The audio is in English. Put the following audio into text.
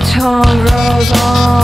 tongue rolls on.